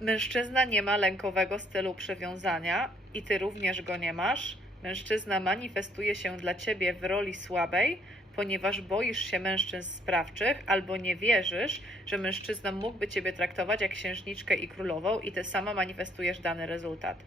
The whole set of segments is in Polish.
Mężczyzna nie ma lękowego stylu przywiązania i ty również go nie masz. Mężczyzna manifestuje się dla ciebie w roli słabej, ponieważ boisz się mężczyzn sprawczych albo nie wierzysz, że mężczyzna mógłby ciebie traktować jak księżniczkę i królową i ty sama manifestujesz dany rezultat.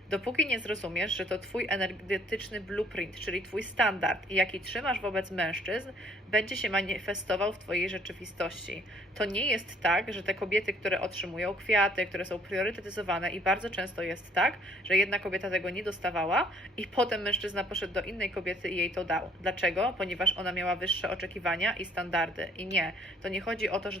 Dopóki nie zrozumiesz, że to twój energetyczny blueprint, czyli twój standard, jaki trzymasz wobec mężczyzn, będzie się manifestował w twojej rzeczywistości. To nie jest tak, że te kobiety, które otrzymują kwiaty, które są priorytetyzowane i bardzo często jest tak, że jedna kobieta tego nie dostawała i potem mężczyzna poszedł do innej kobiety i jej to dał. Dlaczego? Ponieważ ona miała wyższe oczekiwania i standardy. I nie, to nie chodzi o to, że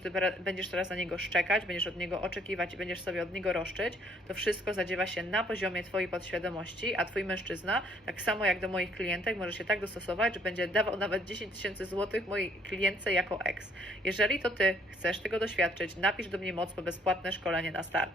ty będziesz teraz na niego szczekać, będziesz od niego oczekiwać i będziesz sobie od niego roszczyć. To wszystko zadziewa się na poziomie twojej podświadomości, a twój mężczyzna, tak samo jak do moich klientek, może się tak dostosować, że będzie dawał nawet 10 tysięcy złotych mojej klientce jako ex. Jeżeli to ty chcesz tego doświadczyć, napisz do mnie mocno bezpłatne szkolenie na start.